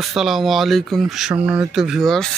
আসসালামু আলাইকুম সম্মানিত ভিউয়ার্স।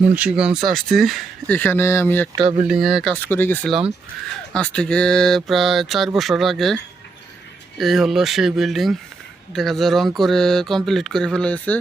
মুন্সিগঞ্জ আসছি। এখানে আমি একটা বিল্ডিংয়ে কাজ করে গেছিলাম। আজ থেকে প্রায় চার বছর আগে। এই হলো সেই বিল্ডিং। দেখা যায় রং করে কমপ্লিট করে ফেলেছে।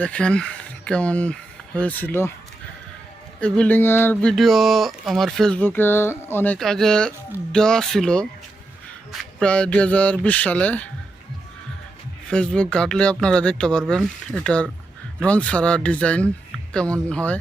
দেখেন কেমন হয়েছিল। এই বিল্ডিংয়ের ভিডিও আমার ফেসবুকে অনেক আগে দেওয়া ছিল। প্রায় দু হাজার বিশ সালে। ফেসবুক ঘাটলে আপনারা দেখতে পারবেন এটার রং ছাড়া ডিজাইন কেমন হয়।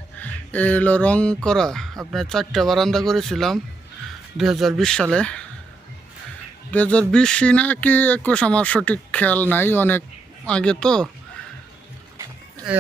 এই হলো রং করা। আপনার চারটা বারান্দা করেছিলাম দু হাজার বিশ সালে। দু হাজার বিশই না কি একুশ আমার সঠিক খেয়াল নাই, অনেক আগে তো।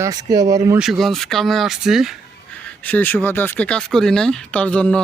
আজকে আবার মুন্সীগঞ্জ কামে আসছি। সেই সুবাদে আজকে কাজ করি নাই, তার জন্য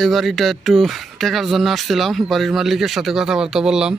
এই বাড়িটা একটু দেখার জন্য আসছিলাম, বাড়ির মালিকের সাথে কথাবার্তা বললাম।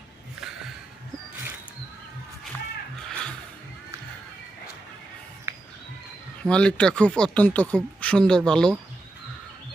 মালিকটা খুব অত্যন্ত খুব সুন্দর, ভালো।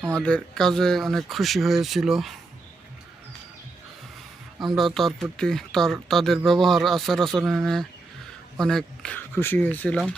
আমাদের কাজে অনেক খুশি হয়েছিল। আমরা তার প্রতি, তার, তাদের ব্যবহার, আচার আচরণে অনেক খুশি হয়েছিলাম।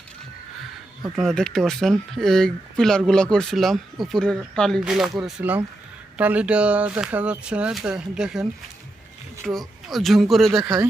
আপনারা দেখতে পাচ্ছেন, এই পিলারগুলো করছিলাম, উপরের টালিগুলা করেছিলাম। টালিটা দেখা যাচ্ছে না দেখেন, একটু ঝুম করে দেখাই,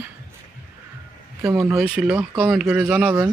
কেমন হয়েছিল। কমেন্ট করে জানাবেন।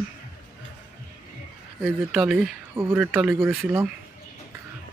এই যে টালি, উপরের টালি করেছিলাম।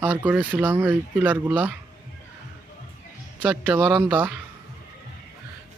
আর করেছিলাম এই পিলারগুলা। চারটা বারান্দা।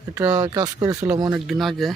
এটা কাজ করেছিলাম অনেক দিন আগে।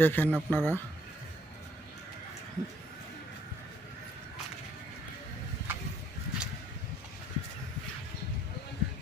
দেখেন আপনারা।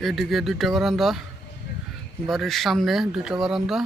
এদিকে দুইটা বারান্দা, বাড়ির সামনে দুইটা বারান্দা।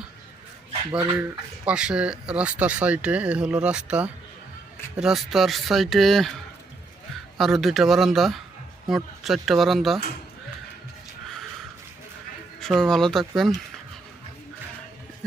বাড়ির পাশে রাস্তার সাইডে, এ হলো রাস্তা। রাস্তার সাইডে আরও দুইটা বারান্দা, মোট চারটা বারান্দা। সবাই ভালো থাকবেন।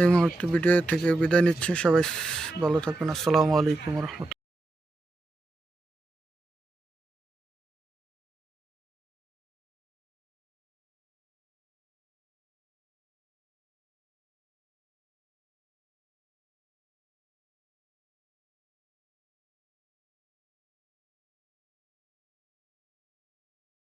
এই মুহূর্তে ভিডিও থেকে বিদায় নিচ্ছি। সবাই ভালো থাকবেন। আসসালামু আলাইকুম রহমতুল্লাহ।